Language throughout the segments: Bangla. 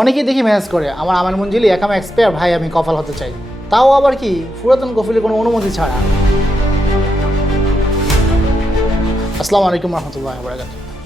অনেকেই দেখি ম্যানেজ করে, আমার আমার মঞ্জিলি একাম এক্সপায়ার ভাই আমি কপাল হতে চাই। তাও আবার কি, পুরাতন কফিলের কোনো অনুমতি ছাড়া। আসসালামু আলাইকুম রহমতুল্লাহ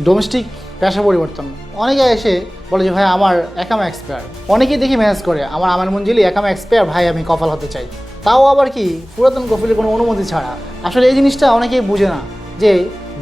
ডোমেস্টিক পেশা পরিবর্তন। অনেকে এসে বলে যে, ভাই, আমার একাম এক্সপায়ার অনেকেই দেখি ম্যানেজ করে, আমার আমার মঞ্জিলি একাম এক্সপায়ার ভাই, আমি কপাল হতে চাই। তাও আবার কি, পুরাতন কফিলের কোনো অনুমতি ছাড়া। আসলে এই জিনিসটা অনেকেই বুঝে না, যে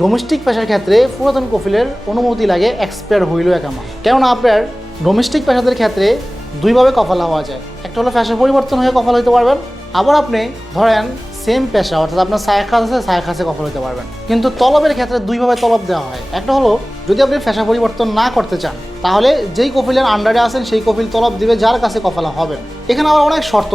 ডোমেস্টিক পেশার ক্ষেত্রে পুরাতন কফিলের অনুমতি লাগে এক্সপায়ার হইল একামা কেননা আপনার ডোমেস্টিক পেশাদের ক্ষেত্রে দুইভাবে কপাল হওয়া যায়। একটা হলো পেশা পরিবর্তন হয়ে কপাল হইতে পারবেন। আবার আপনি ধরেন সেম পেশা, অর্থাৎ আপনার সায়া খাস আছে সায়া খাসে কপাল হতে পারবেন। কিন্তু তলবের ক্ষেত্রে দুইভাবে তলব দেওয়া হয়। একটা হলো, যদি আপনি পেশা পরিবর্তন না করতে চান, তাহলে যেই কফিলের আন্ডারে আছেন, সেই কফিল তলব দিবে, যার কাছে কফালা হবেন এখানে আবার অনেক শর্ত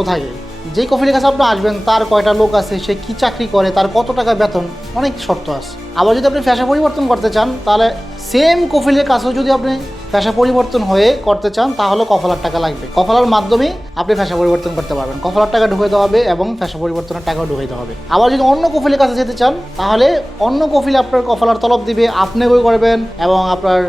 থাকে। যেই কফিলের কাছে আপনি আসবেন, তার কয়টা লোক আছে, সে কি চাকরি করে, তার কত টাকা বেতন, অনেক শর্ত আছে। আবার যদি আপনি পেশা পরিবর্তন করতে চান, তাহলে সেম কফিলের কাছেও যদি আপনি পেশা পরিবর্তন হয়ে করতে চান, তাহলে কফলার টাকা লাগবে। কফলার মাধ্যমে আপনি ফ্যাশা পরিবর্তন করতে পারবেন। কফলার টাকা ঢুকে দেওয়া হবে এবং ফ্যাশা পরিবর্তনের টাকাও ঢুকে দেওয়া হবে। আবার যদি অন্য কফিলের কাছে যেতে চান, তাহলে অন্য কফিল আপনার কফলার তলব দিবে, আপনি করবেন এবং আপনার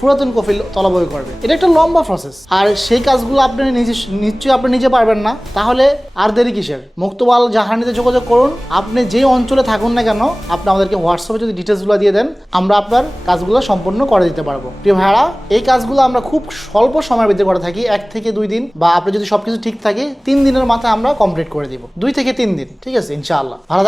পুরাতন কফিল তলবই করবে। এটা একটা লম্বা প্রসেস আর সেই কাজগুলো আপনি নিজে নিশ্চয়ই আপনি নিজে পারবেন না। তাহলে আর দেরি কিসের? মুক্তবাল জাহানিতে যোগাযোগ করুন। আপনি যে অঞ্চলে থাকুন না কেন, আপনি আমাদেরকে হোয়াটসঅ্যাপে যদি ডিটেলসগুলো দিয়ে দেন, আমরা আপনার কাজগুলো সম্পূর্ণ করে দিতে পারব। প্রিয় ভাইরা এই কাজগুলো আমরা খুব স্বল্প সময়ের ভিতরে করে থাকি। এক থেকে দুই দিন বা আপনি যদি সবকিছু ঠিক থাকে, তিন দিনের মাথায় আমরা কমপ্লিট করে দিব। দুই থেকে তিন দিন, ঠিক আছে? ইনশাআল্লাহ। ভালো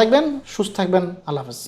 থাকবেন, সুস্থ থাকবেন। আল্লাহ হাফেজ।